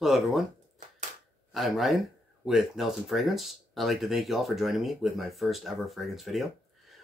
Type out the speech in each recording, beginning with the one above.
Hello everyone, I'm Ryan with Nelson Fragrance. I'd like to thank you all for joining me with my first ever fragrance video.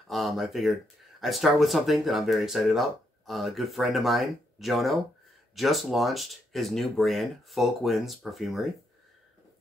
Um, I figured I'd start with something that I'm very excited about. a good friend of mine, Jono, just launched his new brand, FolkWinds Perfumery.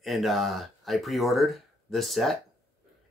And uh, I pre-ordered this set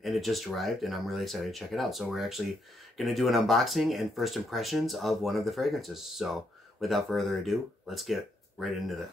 and it just arrived and I'm really excited to check it out. So we're actually going to do an unboxing and first impressions of one of the fragrances. So without further ado, let's get right into that.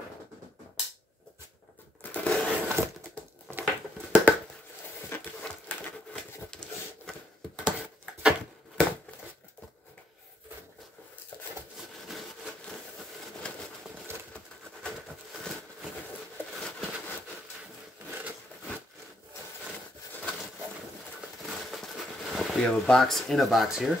We have a box in a box here.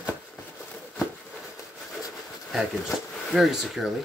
Packaged very securely.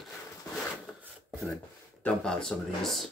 I'm gonna dump out some of these.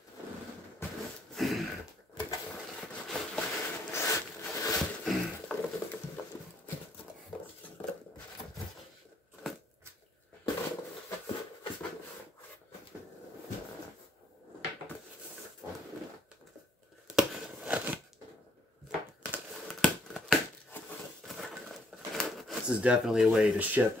Is definitely a way to ship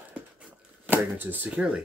fragrances securely.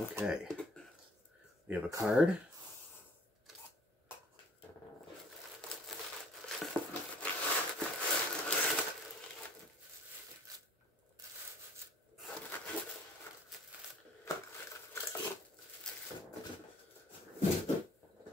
Okay. We have a card.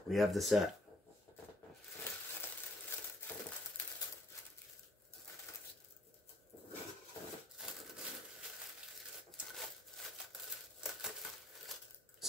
We have the set.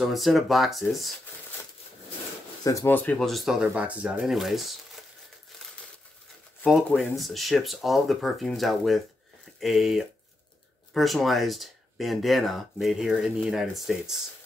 So instead of boxes, since most people just throw their boxes out anyways, FolkWinds ships all of the perfumes out with a personalized bandana made here in the United States.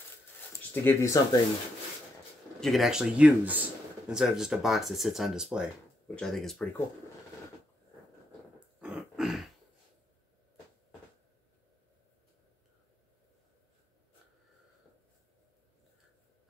Just to give you something you can actually use instead of just a box that sits on display, which I think is pretty cool.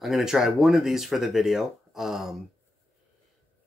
I'm going to try one of these for the video. Um,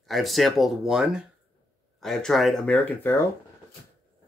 I have sampled one. I have tried American Pharoah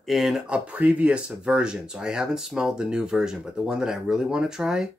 in a previous version. So I haven't smelled the new version, but the one that I really want to try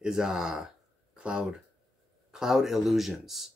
is uh, Cloud, Cloud Illusions.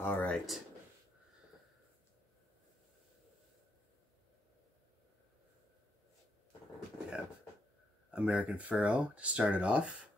All right. We have American Pharoah to start it off.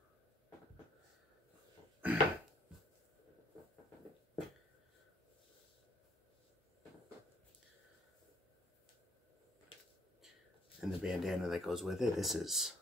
and the bandana that goes with it. This is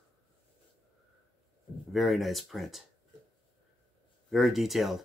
very nice print. Very detailed.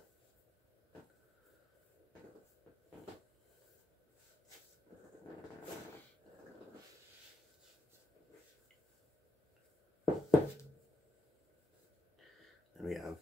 And we have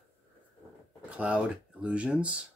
Cloud Illusions.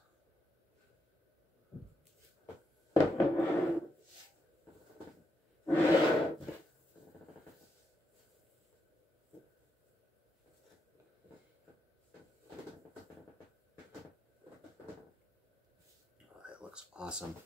Oh, awesome.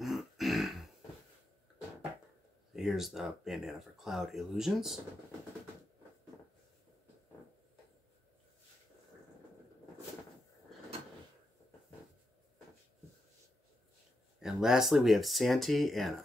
Here's the bandana for Cloud Illusions. And lastly, we have Santa Ana.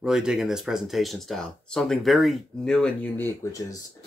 Really digging this presentation style. Something very new and unique, which is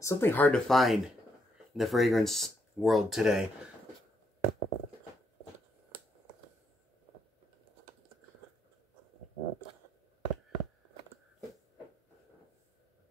something hard to find in the fragrance world today.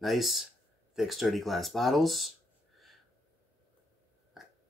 Nice, thick, sturdy glass bottles.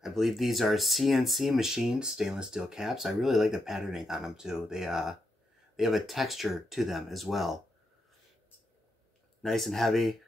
I believe these are CNC machined stainless steel caps. I really like the patterning on them too. They uh, they have a texture to them as well. Nice and heavy.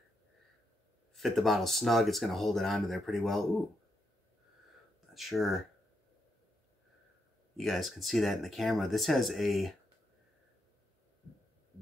Fit the bottle snug. It's going to hold it onto there pretty well. Ooh. Not sure you guys can see that in the camera. This has a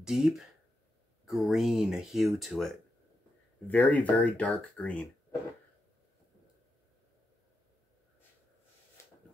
deep green hue to it. Very, very dark green.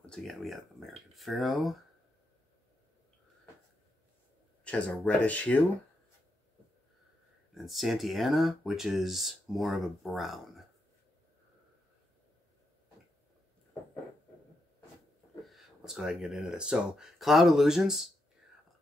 Once again, we have American Pharoah, which has a reddish hue. And Santa Ana, which is more of a brown. Let's go ahead and get into this. So, Cloud Illusions,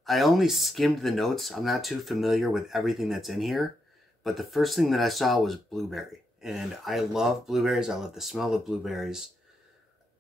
I only skimmed the notes. I'm not too familiar with everything that's in here. But the first thing that I saw was blueberry. And I love blueberries. I love the smell of blueberries.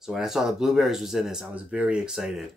So when I saw the blueberries was in this, I was very excited.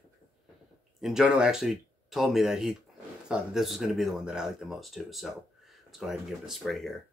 And Jono actually told me that he Uh, thought that this was going to be the one that I like the most too. So let's go ahead and give it a spray here.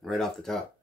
Right off the top.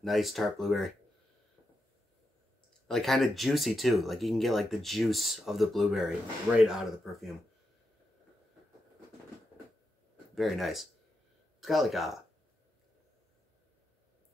Nice tart blueberry. Like kind of juicy too. Like you can get like the juice of the blueberry right out of the perfume. Very nice. It's got like a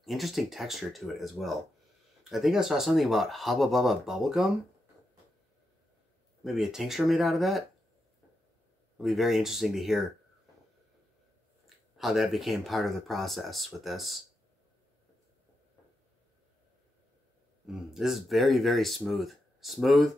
interesting texture to it as well. I think I saw something about Hubba Bubba bubblegum. Maybe a tincture made out of that. It'll be very interesting to hear how that became part of the process with this. Mm, this is very, very smooth. Smooth,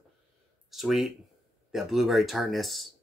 sweet, that blueberry tartness.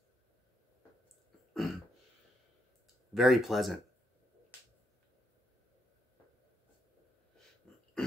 Very pleasant. I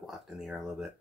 walked in the air a little bit.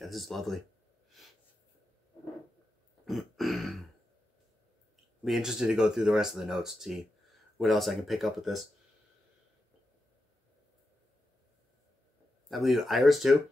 Yeah, this is lovely. be interested to go through the rest of the notes to see what else I can pick up with this. I believe iris too.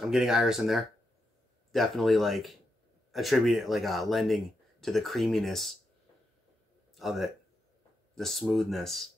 I'm getting iris in there. Definitely like attribute like uh, lending to the creaminess of it, the smoothness.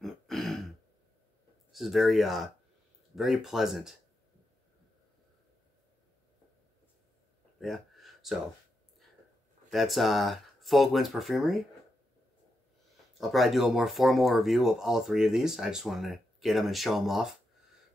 this is very uh very pleasant. Yeah. So that's uh, FolkWinds Perfumery. I'll probably do a more formal review of all three of these. I just wanted to get them and show them off.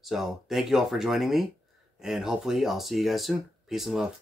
So thank you all for joining me. And hopefully I'll see you guys soon. Peace and love.